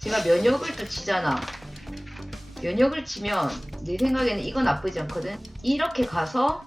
제가 면역을 또 치잖아. 면역을 치면 내 생각에는 이건 나쁘지 않거든. 이렇게 가서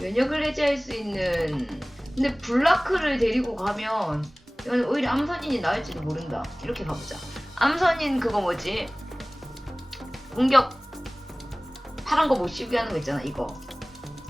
면역을 해제할 수 있는 근데 블라크를 데리고 가면 이건 오히려 암선인이 나을지도 모른다. 이렇게 가보자. 암선인 그거 뭐지? 공격 파란 거 못 씌우게 하는 거 있잖아. 이거.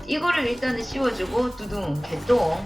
이거를 일단은 씌워주고 두둥 개똥.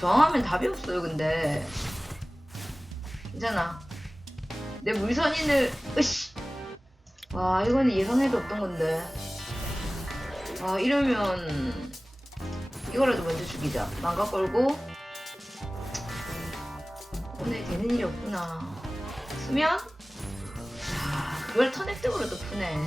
저항하면 답이 없어요. 근데 괜찮아. 내 물선인을 으씨. 와 이거는 예상해도 없던 건데. 아 이러면 이거라도 먼저 죽이자. 망가 걸고 오늘 되는 일이 없구나. 수면? 아 그걸 터넥득으로도 푸네.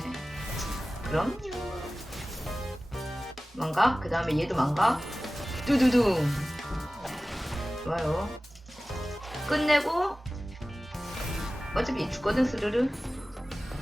그럼요. 망가? 그 다음에 얘도 망가? 두두둥. 좋아요. 끝내고 어차피 얘 죽거든 스르르.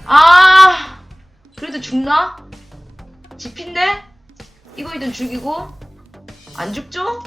아 그래도 죽나? 집힌데? 이거 일단 죽이고 안 죽죠?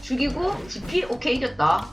죽이고 집히 오케이 이겼다.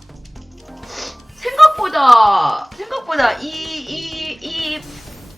생각보다 생각보다 이 이 이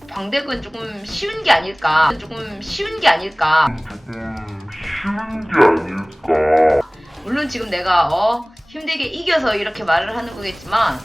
방덱은 조금 쉬운 게 아닐까. 조금 쉬운 게 아닐까. 조금 쉬운 게 아닐까. 물론 지금 내가 어 힘들게 이겨서 이렇게 말을 하는 거겠지만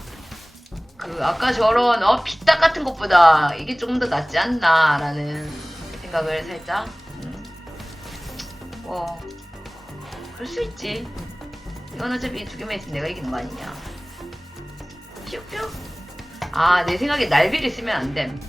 그 아까 저런 어 빗딱 같은 것보다 이게 조금 더 낫지 않나라는 생각을 살짝 음. 뭐 그럴 수 있지 이건 어차피 두 개만 있으면 내가 이기는 거 아니냐 뿅뿅 아내 생각에 날비를 쓰면 안됨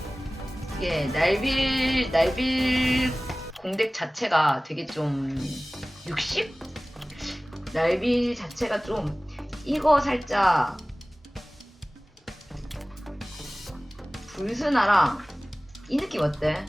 예 날빌 날빌 공덱 자체가 되게 좀 60? 날비 자체가 좀 이거 살짝 불스나랑 이 느낌 어때?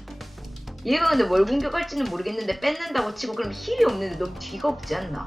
얘가 근데 뭘 공격할지는 모르겠는데 뺏는다고 치고 그럼 힐이 없는데 너무 뒤가 없지 않나?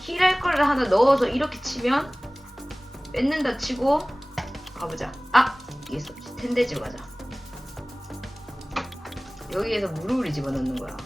힐할 거를 하나 넣어서 이렇게 치면 뺏는다 치고 가보자. 아! 이게. 텐데지로 가자. 여기에서 무릎을 집어넣는 거야.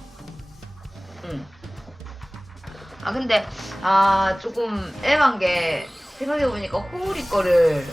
응. 아 근데 아 조금 애만 게 생각해보니까 호우리 거를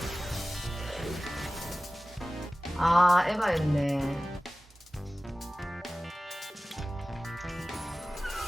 아 에바였네.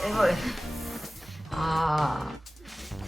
에바였 아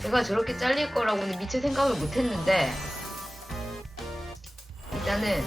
내가 저렇게 잘릴 거라고는 미처 생각을 못했는데 일단은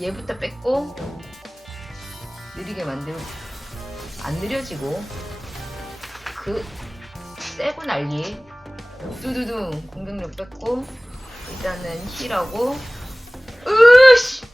얘부터 뺐고 느리게 만들고 안 느려지고 그 세고 난리 두두둥 공격력 뺐고 일단은 힐하고 으씨!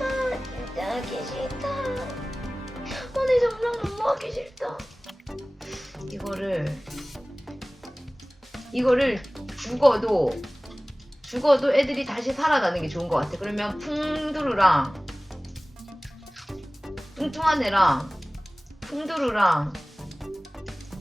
아 진짜 하기 싫다. 오늘 정말 너무 하기 싫다. 이거를 이거를 죽어도 죽어도 애들이 다시 살아나는 게 좋은 것 같아. 그러면 풍두루랑 뚱뚱한 애랑 풍두루랑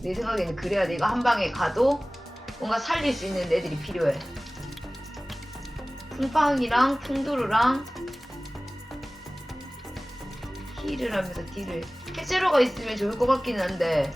내 생각에는 그래야 돼. 이거 한 방에 가도 뭔가 살릴 수 있는 애들이 필요해. 풍팡이랑 풍두루랑 힐을 하면서 딜을 해제로가 있으면 좋을 것 같기는 한데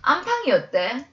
안팡이 어때?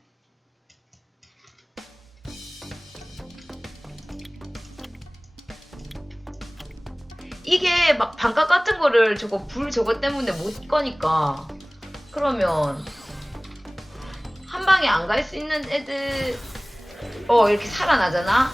이게 막 반값 같은 거를 저거 불 저거 때문에 못 거니까. 그러면 한 방에 안 갈 수 있는 애들 어 이렇게 살아나잖아?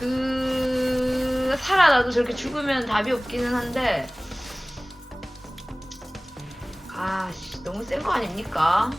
그 살아나도 저렇게 죽으면 답이 없기는 한데. 아씨 너무 센 거 아닙니까?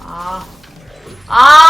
아. 아, 진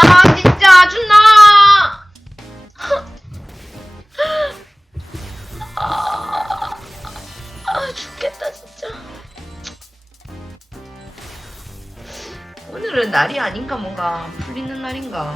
날이 아닌가 뭔가 풀리는 날인가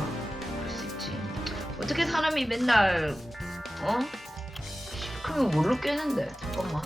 그럴 수 있지. 어떻게 사람이 맨날 어? 그럼 뭘로 깨는데? 잠깐만.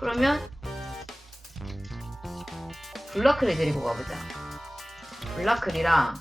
그러면 블라크를 데리고 가보자. 블라클이랑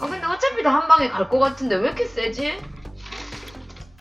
아 근데 어차피 다 한 방에 갈 것 같은데 왜 이렇게 세지?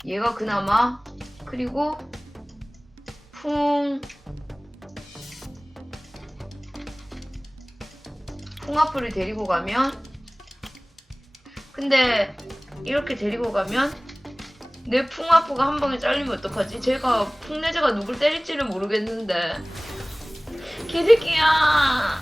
얘가 그나마 그리고 풍 풍아프를 데리고 가면 근데 이렇게 데리고 가면 내 풍아프가 한 방에 잘리면 어떡하지? 제가 풍내제가 누굴 때릴지를 모르겠는데. 개새끼야!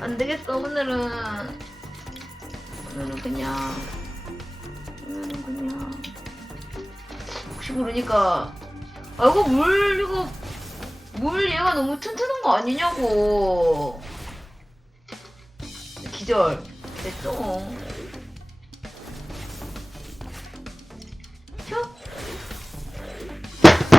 안 되겠어 오늘은 오늘은 그냥 오늘은 그냥 혹시 모르니까. 아 이거 물 이거 물 얘가 너무 튼튼한 거 아니냐고. 기절. 됐죠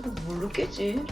이거 뭘로 깨지?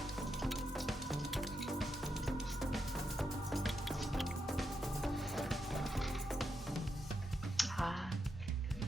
아,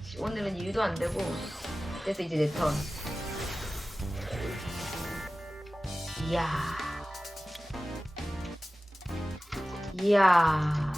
씨, 오늘은 일도 안 되고 그래서 이제 내 턴. 이야. 이야.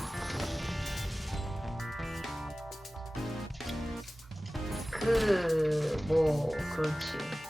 그, 뭐, 그렇지.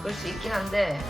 그럴 수 있긴 한데.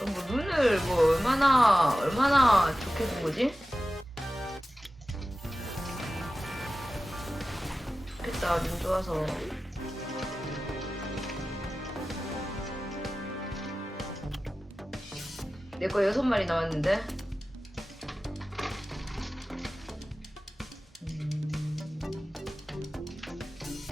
어, 뭐 눈을 뭐 얼마나 얼마나 좋게 준 거지? 좋겠다 눈 좋아서. 내 거 여섯 마리 나왔는데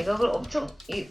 내가 그걸 엄청 이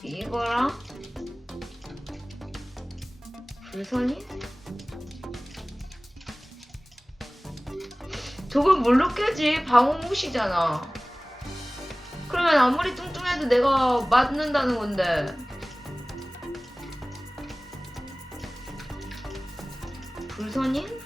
이거랑 불선이 저걸 뭘로 깨지? 방어무시잖아. 그러면 아무리 뚱뚱해도 내가 맞는다는 건데. 불선인?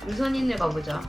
불선인을 가보자.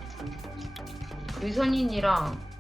불선인이랑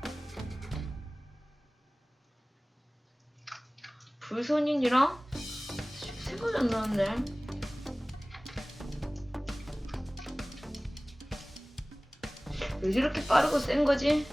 불선인이랑 생각이 안 나는데. 왜 이렇게 빠르고 센 거지?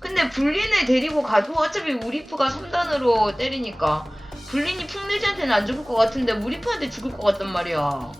근데 불린을 데리고 가도 어차피 우리프가 3단으로 때리니까 불린이 풍내지한테는 안 죽을 것 같은데 우리프한테 죽을 것 같단 말이야.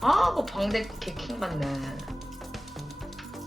아, 그 방대 개킹 받네.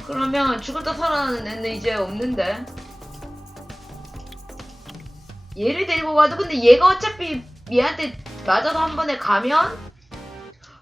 그러면 죽었다 살아나는 애는 이제 없는데. 얘를 데리고 가도 근데 얘가 어차피 얘한테 맞아서 한 번에 가면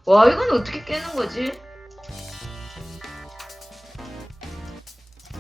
와 이건 어떻게 깨는 거지?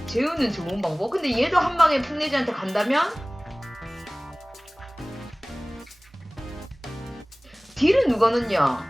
재우는 좋은 방법? 근데 얘도 한 방에 풍내지한테 간다면? 딜은 누가 넣냐?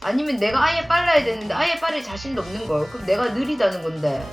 아니면 내가 아예 빨라야 되는데 아예 빠를 자신도 없는 걸. 그럼 내가 느리다는 건데.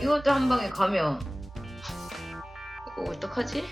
이것도 한 방에 가면 이거 어떡하지?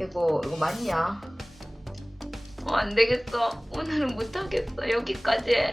이거 이거 맞냐? 어, 안 되겠어. 오늘은 못 하겠어. 여기까지.